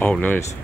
Oh, nice.